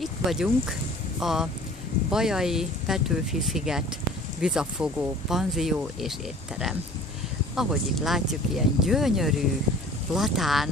Itt vagyunk a Bajai Petőfi sziget vizafogó panzió és étterem. Ahogy itt látjuk, ilyen gyönyörű platán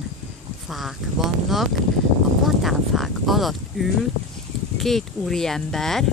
fák vannak. A platánfák alatt ül két úriember.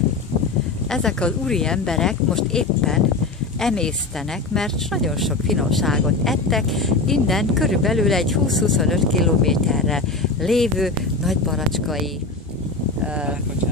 Ezek az úriemberek most éppen emésztenek, mert nagyon sok finomságot ettek, innen körülbelül egy 20-25 kilométerre lévő nagybaracskai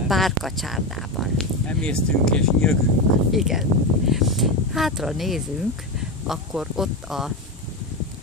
bárkacsárdában. Emésztünk és nyögünk. Igen. Hátra nézünk, akkor ott a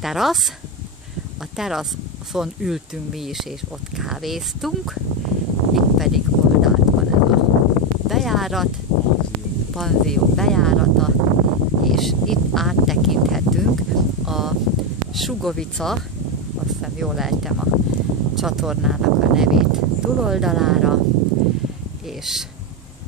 terasz, a teraszon ültünk mi is, és ott kávéztunk, itt pedig oldalt van ez a bejárat, panzió bejárata, és itt áttekinthetünk a Sugovica, azt hiszem jól ejtem a csatornának a nevét túloldalára, és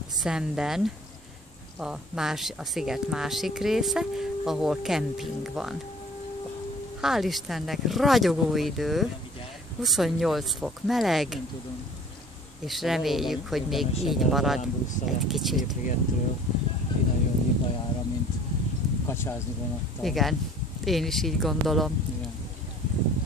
szemben a, más, a sziget másik része, ahol kemping van. Hál' Istennek ragyogó idő, 28 fok meleg, és reméljük, hogy még így marad egy kicsit. Igen, én is így gondolom.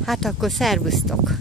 Hát akkor szervusztok!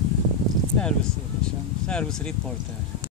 Szervusz, Szervusz, riporter!